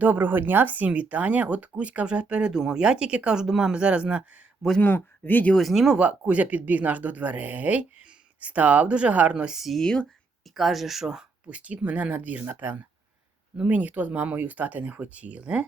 Доброго дня, всім вітання. От Кузька вже передумав. Я тільки кажу до мами, зараз на возьму відео зніму. Кузя підбіг наш до дверей, став дуже гарно сів і каже, що пустіть мене на двір, напевно. Ну, ми ніхто з мамою стати не хотіли.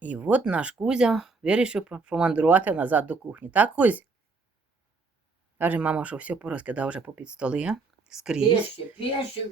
І от наш Кузя вирішив помандрувати назад до кухні. Так, Кузь? Каже мама, що все порозкидав вже попід столи, скрізь.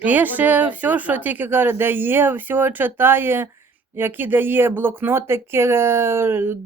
Пише, все, що тільки каже, дає, все читає, які дає блокнотики, е,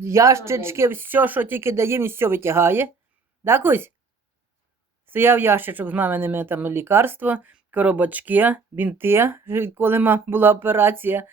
ящички, все, що тільки дає, він все витягає. Да, Кузь? Стояв ящичок з маминими там лікарства, коробочки, бінти, коли мама була операція.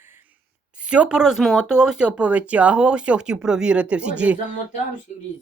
Все порозмотував, все повитягував, все хотів провірити всі ді...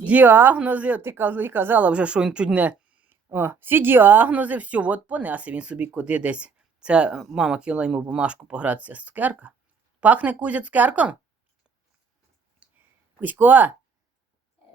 Діагнози. Ти каз- казала вже, що він чуть не. О, всі діагнози, все, от понесе він собі куди десь. Це е, мама кинула йому бумажку погратися з цукерка. Пахне кузя цукерком? Кузько,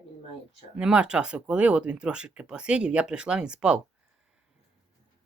Він має нема часу, коли от він трошечки посидів, я прийшла, він спав.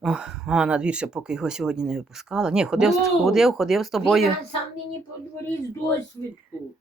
О, а на двір ще поки його сьогодні не випускала. Ні, ходив, Ну, ходив, ходив з тобою. Він сам мені по дворі з досвідку.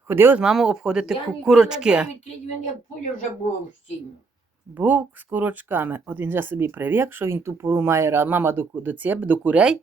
Ходив з мамою обходити Я ку- не курочки. хотіла відкрити, він як пуля вже був в. Був з курочками. От він вже собі привик, що він ту пору має мама до, до, цеб, до курей,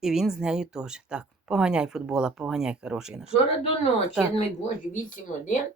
і він з нею теж. Так, поганяй футбола, поганяй хороший наш. Вчора до ночі, Так. ми боже, 8 один.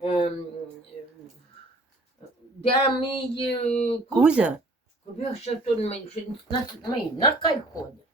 Ем, де мій е, Кузя? Кубів ще тут він на, мій, на кай ходить.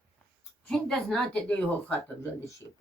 Він де знати, де його хата вже лишила.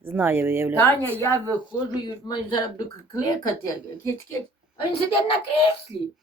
Знає, виявляється. Таня, я виходжу, і зараз буду кликати, киць. А він сидить на кріслі.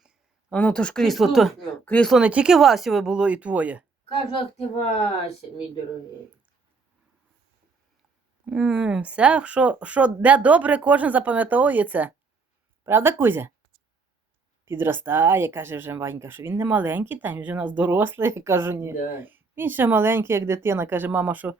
А ну то ж крісло, то, крісло не тільки Васіве було і твоє. Кажу, ах ти Вася, мій дорогий. М, все, що, що де добре, кожен запам'ятовує це. Правда, Кузя? Підростає, каже вже Ванька, що він не маленький, там він вже у нас дорослий. Я кажу, ні. Да. Він ще маленький, як дитина, каже мама, що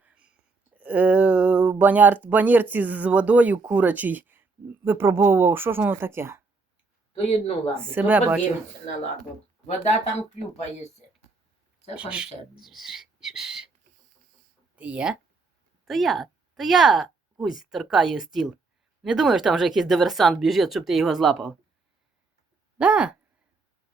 е, в баняр, банірці з водою курачій випробовував. Що ж воно таке? То одну лабу, Себе то бачу. подивиться на лабу. Вода там клюпається. Це концерт. Ти є? То я, то я кузь торкаю стіл. Не думаєш, там вже якийсь диверсант біжить, щоб ти його злапав. Да.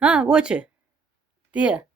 А, очі. Ти.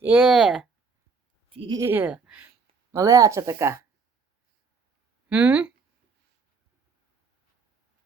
Ти. Ти. Малеча така. М?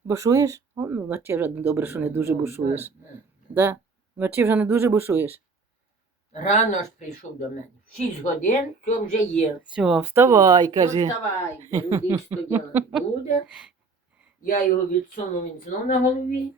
Бушуєш? О, ну, вночі вже добре, що не дуже бушуєш. Да. Вночі вже не дуже бушуєш. Рано ж прийшов до мене. Шість годин, все вже є. Все, вставай, Ну, каже. Вставай, люди стояти буде. Я його відсунув, він знов на голові.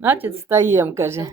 Значить, встаєм, каже.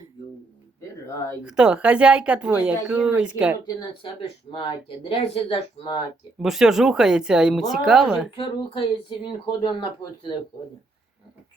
Вбираю. Хто? Хазяйка твоя, Кузька. накинути на себе шмаття, дряся за шмаття. Бо все жухається, йому Боже, цікаво. Що рухається, він ходом на поціле ходить.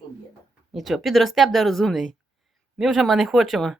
Біда. Нічого, підросте буде розумний. Ми вже ма не хочемо.